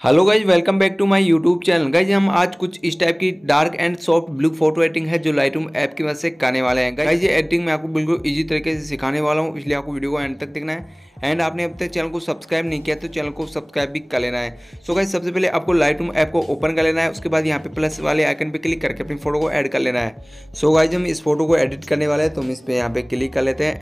Hello guys welcome back to my YouTube channel guys हम आज कुछ इस टाइप की dark and soft blue photo editing है जो लाइट रूम ऐप की मदद से करने वाले हैं। गाइज़ ये एडिटिंग मैं आपको बिल्कुल इजी तरीके से सिखाने वाला हूँ, इसलिए आपको वीडियो को एंड तक देखना है। एंड आपने अब तक चैनल को सब्सक्राइब नहीं किया तो चैनल को सब्सक्राइब भी कर लेना है। सो गाइज़ सबसे पहले आपको लाइट रूम ऐप को ओपन कर लेना है, उसके बाद यहाँ पे प्लस वाले आइकन पे क्लिक करके अपनी फ़ोटो को ऐड कर लेना है। सो गाइज़ हम इस फ़ोटो को एडिट करने वाले हैं तो हम इस पर यहाँ पे क्लिक कर लेते हैं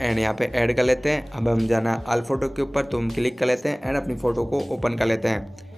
एंड यहाँ पे ऐड कर लेते हैं। अब हम जाना आल फ़ोटो के ऊपर तो हम क्लिक कर लेते हैं एंड अपनी फ़ोटो को ओपन कर लेते हैं।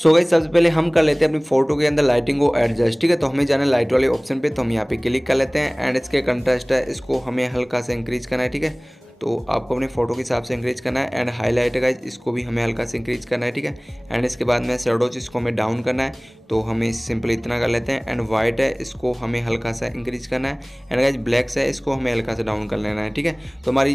सो so गई सबसे पहले हम कर लेते हैं अपनी फ़ोटो के अंदर लाइटिंग को एडजस्ट ठीक है? तो हमें जाना है लाइट वाले ऑप्शन पे तो हम यहाँ पे क्लिक कर लेते हैं एंड इसके कंट्रास्ट है, इसको हमें हल्का से इंक्रीज करना है, ठीक है? तो आपको अपने फ़ोटो के हिसाब से इंक्रीज करना है एंड हाईलाइट है इसको भी हमें हल्का से इंक्रीज करना है, ठीक है? एंड इसके बाद में शेडोज इसको हमें डाउन करना है तो हमें सिंपल इतना कर लेते हैं एंड वाइट है, इसको हमें हल्का सा इंक्रीज करना है एंड गाइज़ ब्लैक्स है, इसको हमें हल्का सा डाउन कर लेना है, ठीक है? तो हमारी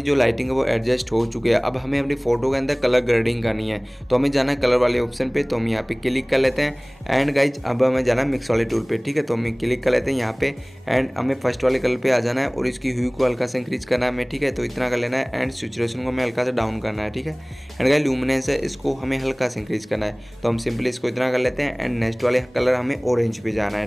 जो लाइटिंग है वो एडजस्ट हो चुकी है। अब हमें अपनी फ़ोटो के अंदर कलर ग्रेडिंग करनी है तो हमें जाना है कलर वाले ऑप्शन पे तो हम यहाँ पे क्लिक कर लेते हैं एंड गाइज़ अब हमें जाना है मिक्स वाले टूल पर ठीक है? तो हमें क्लिक कर लेते हैं यहाँ पे एंड हमें फ़र्स्ट वाले कलर पर आ जाना है और इसकी ह्यू को हल्का सा इंक्रीज करना है हमें, ठीक है? तो इतना कर लेना है एंड सिचुएशन को हमें हल्का सा डाउन करना है, ठीक है? एंड गाइज़ लूमिनेंस है, इसको हमें हल्का सा इंक्रीज करना है। तो हम सिंपली इसको इतना कर लेते हैं एंड नेक्स्ट वाले कलर हमें ऑरेंज पे जाना है,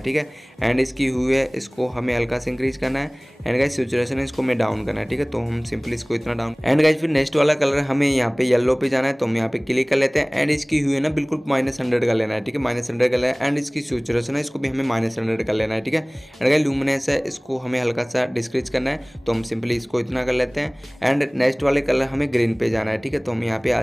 ठीक है? एंड इसकी हुई है, इसको हमें हल्का से इंक्रीज करना है। एंड गाइज़ सिचुएशन है, इसको हमें डाउन करना है, ठीक है? तो हम सिंपली इसको इतना डाउन एंड गाइज़ फिर नेक्स्ट वाला कलर हमें यहाँ पे येलो पे जाना है तो हम यहाँ पे क्लिक कर लेते हैं। एंड इसकी हुई है ना, बिल्कुल माइनस हंड्रेड का लेना है, ठीक है? माइनस हंड्रेड का लेना है। एंड इसकी सिचुएशन है, इसको भी हमें माइनस हंड्रेड का लेना है, ठीक है? एंड गाइज़ लूमिनेस है, इसको हमें हल्का सा डिस्क्रीज करना है तो हम सिंपली इसको इतना कर लेते हैं। एंड नेक्स्ट वाले कलर हमें ग्रीन पे जाना है, ठीक है? तो हम यहाँ पे आ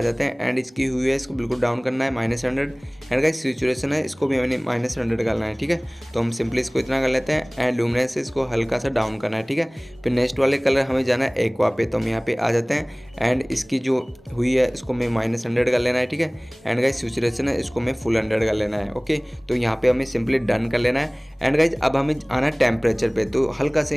जाते हैं एंड इसकी हुई है, इसको बिल्कुल डाउन करना है minus hundred and guys situation है, इसको भी हमें माइनस हंड्रेड करना है, ठीक है? तो हम सिंपली इसको इतना कर लेते हैं एंड लूमिनेंस इसको हल्का सा डाउन करना है, ठीक है? फिर नेक्स्ट वाले कलर हमें जाना है एक्वा पे तो हम यहाँ पे आ जाते हैं एंड इसकी जो हुई है, इसको हमें माइनस हंड्रेड कर लेना है, ठीक है? एंड गाइज़ सिचुएशन है, इसको हमें फुल हंड्रेड कर लेना है ओके तो यहाँ पे हमें सिंपली डन कर लेना है एंड गाइज़ अब हमें आना है टेम्परेचर पे तो हल्का से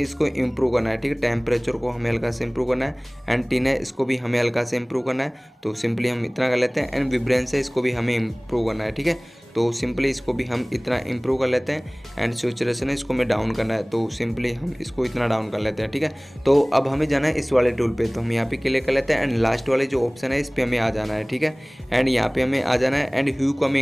इसको इम्प्रूव करना है, ठीक है? टेम्परेचर को हमें हल्का से इम्प्रूव करना है एंड टीन है, इसको भी हमें हल्का से इम्प्रूव करना है। तो सिंपली हम इतना कर लेते हैं एंड विब्रेंस है, इसको भी हमें इम्प्रूव करना है, ठीक है? तो सिंपली इसको भी हम इतना इम्प्रूव कर लेते हैं एंड सेचुरेशन है, इसको हमें डाउन करना है। तो सिंपली हम इसको इतना डाउन कर लेते हैं, ठीक है? तो अब हमें जाना है इस वाले टूल पे तो हम यहाँ पे क्लिक कर लेते हैं एंड लास्ट वाले जो ऑप्शन है, इस पर हमें आ जाना है, ठीक है? एंड यहाँ पे हमें आ जाना है एंड ह्यू को हमें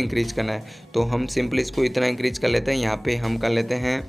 इंक्रीज करना है। तो हम सिंपली इसको इतना इंक्रीज कर लेते हैं, यहाँ पे हम कर लेते हैं।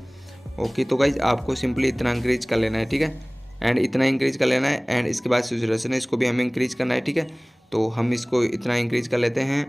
ओके तो गाइज़ आपको सिंपली इतना इंक्रीज कर लेना है, ठीक है? एंड इतना इंक्रीज कर लेना है एंड इसके बाद सिचुएशन है, इसको भी हमें इंक्रीज करना है, ठीक है? तो हम इसको इतना इंक्रीज कर लेते हैं।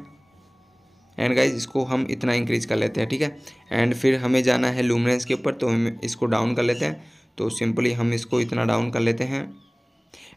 एंड गाइज़ इसको हम इतना इंक्रीज कर लेते हैं, ठीक है? एंड फिर हमें जाना है लूमिनेंस के ऊपर तो हम इसको डाउन कर लेते हैं। तो सिंपली हम इसको इतना डाउन कर लेते हैं।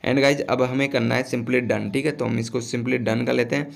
एंड गाइज़ अब हमें करना है सिंपली डन, ठीक है? तो हम इसको सिंपली डन कर लेते हैं।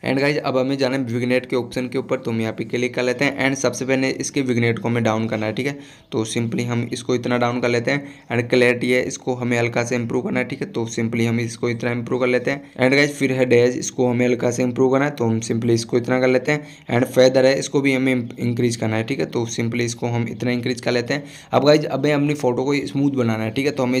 एंड गाइज़ अब हमें जाना है विग्नेट के ऑप्शन के ऊपर तो हम यहाँ पे क्लिक कर लेते हैं। एंड सबसे पहले इसके विग्नेट को हमें डाउन करना है, ठीक है? तो सिंपली हम इसको इतना डाउन कर लेते हैं। एंड क्लैरिटी है, इसको हमें हल्का से इंप्रूव करना है, ठीक है? तो सिंपली हम इसको इतना इंप्रूव कर लेते हैं। एंड गाइज़ फिर है डेज़ इसको हमें हल्का से इंप्रूव करना है तो हम सिंपली इसको इतना कर लेते हैं। एंड फेदर है, इसको भी हमें इंक्रीज करना है, ठीक है? तो सिंपली इसको हम इतना इंक्रीज कर लेते हैं। अब गाइज़ अब अपनी फ़ोटो को स्मूथ बनाना है, ठीक है? तो हमें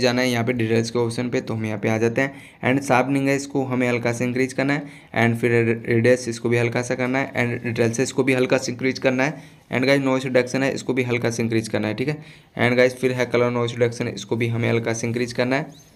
जाना है यहाँ पे डिटेल्स के ऑप्शन पे तो हम यहाँ पे आ जाते हैं। एंड शार्पनिंग है, इसको हमें हल्का से इंक्रीज करना है। एंड फिर रेडियस इसको भी हल्का सा करना है एंड डेल्स इसको भी हल्का से इंक्रीज करना है। एंड गाइज़ नॉइस रिडक्शन है, इसको भी हल्का से इंक्रीज करना है, ठीक है? एंड गाइज़ फिर है कलर नॉइस रिडक्शन इसको भी हमें हल्का से इंक्रीज करना है।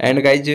एंड गाइज़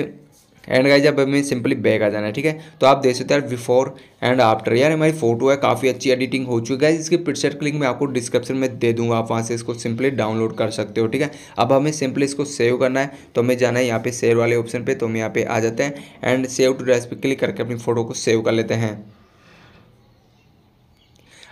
एंड गाइज़ अब हमें सिंपली बैक आ जाना है, ठीक है? तो आप देख सकते हैं बिफोर एंड आफ्टर यार, हमारी फ़ोटो है, काफ़ी अच्छी एडिटिंग हो चुकी है। इसकी पिक्चर क्लिक मैं आपको डिस्क्रिप्शन में दे दूँगा, आप वहाँ से इसको सिंपली डाउनलोड कर सकते हो, ठीक है? अब हमें सिंपली इसको सेव करना है तो हमें जाना है यहाँ पे सेव वाले ऑप्शन पर तो हम यहाँ पे आ जाते हैं। एंड सेव टू ड्रेस पे क्लिक करके अपनी फ़ोटो को सेव कर लेते हैं।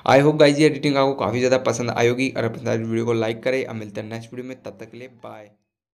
आई होप गाइज़ ये एडिटिंग आपको काफ़ी ज़्यादा पसंद आएगी और अपने वीडियो को लाइक करें अब मिलते हैं नेक्स्ट वीडियो में। तब तक के लिए बाय